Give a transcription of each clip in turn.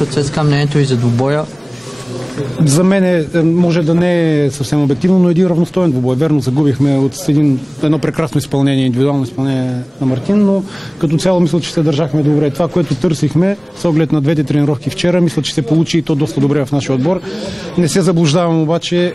От ЦСКА мнението и за двубоя. За мен е, може да не е съвсем обективно, но един равностоен двубой. Верно, загубихме от един, едно прекрасно изпълнение, индивидуално изпълнение на Мартин, но като цяло мисля, че се държахме добре. Това, което търсихме с оглед на двете тренировки вчера, мисля, че се получи и то доста добре в нашия отбор. Не се заблуждавам обаче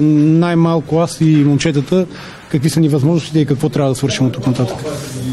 най-малко аз и момчетата какви са ни възможностите и какво трябва да свършим от тук нататък.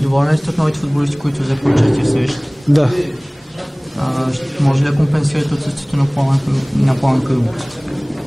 Доволен сте от новите футболисти, които взеха участие в? Да. А, може ли да компенсирате отсъствието на Пламен, на Пламен Кръгов?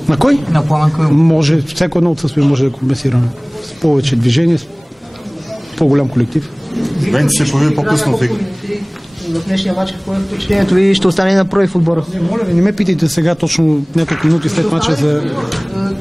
На кой? На Пламен Кръгов. Може, всяко едно отсъствие може да компенсираме. С повече движение, с по-голям колектив. Венци се появи по-късно в в днешния матч какво е впечатлението ви ще остане на прои в отбора? Не, моля ви, не ме питайте сега точно няколко минути след мача за...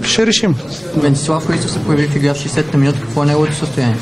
Ще решим. Венцислав Христов се появи в игра в 60-та минута. Какво е неговото състояние?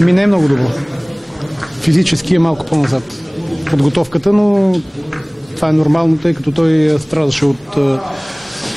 Ми не е много добро. Физически е малко по-назад. Подготовката, но това е нормално, тъй като той страдаше от е,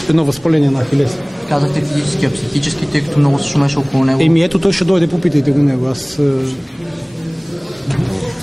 едно възпаление на Ахилес. Казахте физически, а психически, тъй като много се шумеше около него. Еми ето той ще дойде, попитайте го него. Аз е,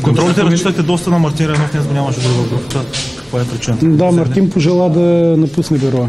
Контролите разчитате доста на Мартин Ренов, днес го нямаше друга групата. Каква е причината? Да, Мартин пожела да напусне Бероя.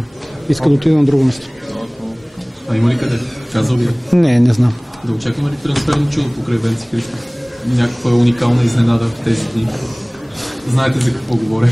Иска да отиде на друго место. А има ли къде? Казал ви? Не, не знам. Да очакваме ли трансферно чудо покрай Венци Христов? Някаква уникална изненада в тези дни. Знаете за какво говоря?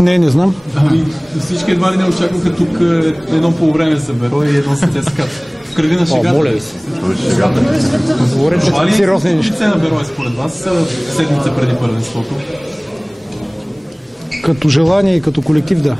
Не, не знам. Ами, всички едва ли не очакваха тук е, едно по време за Бероя и едно за ЦСКА. В кръга на шегата. моля ви се. Говорите Това ли е сериозни неща. лице на Бероя според вас е, седмица преди първенството? Като желание и като колектив, да.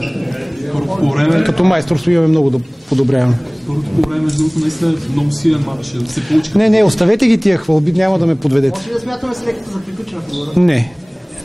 По време, Като майсторство имаме много да подобряваме. Първото по време, между другото, наистина е много силен матч. Се получи Не, не, оставете ги тия хвалби, няма да ме подведете. Може ли да смятаме селекцията за приключена отбора? Не,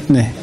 не.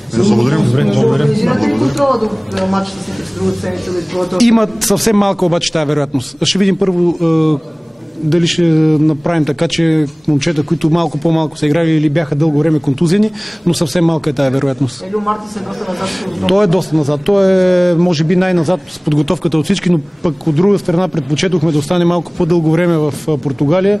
Благодарим. Добре, благодарим. Организирате ли контрола до до матча с другата седмица Имат съвсем малка обаче тази вероятност. Ще видим първо е, дали ще направим така, че момчета, които малко по-малко са играли или бяха дълго време контузени, но съвсем малка е тази вероятност. Елио Марти се доста назад. Той е доста назад. Той е, може би, най-назад с подготовката от всички, но пък от друга страна предпочетохме да остане малко по-дълго време в Португалия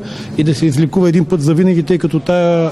и да се изликува един път за винаги, тъй като тая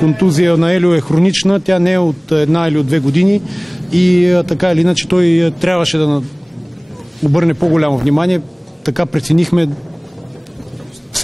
контузия на Елио е хронична. Тя не е от една или от две години и така или иначе той трябваше да обърне по-голямо внимание. Така преценихме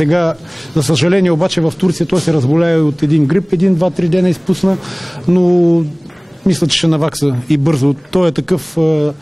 сега, за съжаление, обаче в Турция той се разболя от един грип, един, два, три дена изпусна, но мисля, че ще навакса и бързо. Той е такъв а,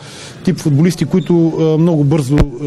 тип футболисти, които а, много бързо а,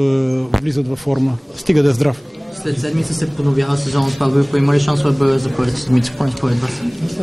влизат във форма. Стига да е здрав. След седмица се подновява сезон с Павловикова. Има ли шанс да бъде за първата седмица? Какво е според вас?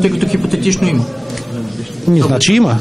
Тъй като хипотетично има. Не значи има.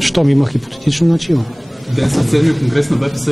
Щом има хипотетично, значи има. Ден след седмия конгрес на БПС,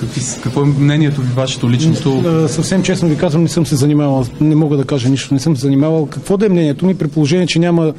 какви, какво е мнението ви, вашето личното? А, съвсем честно ви казвам, не съм се занимавал. Не мога да кажа нищо. Не съм се занимавал. Какво да е мнението ми, при положение, че няма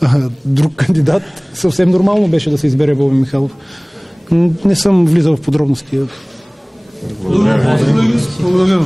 а, друг кандидат, съвсем нормално беше да се избере Боби Михайлов. Не съм влизал в подробности. Благодаря.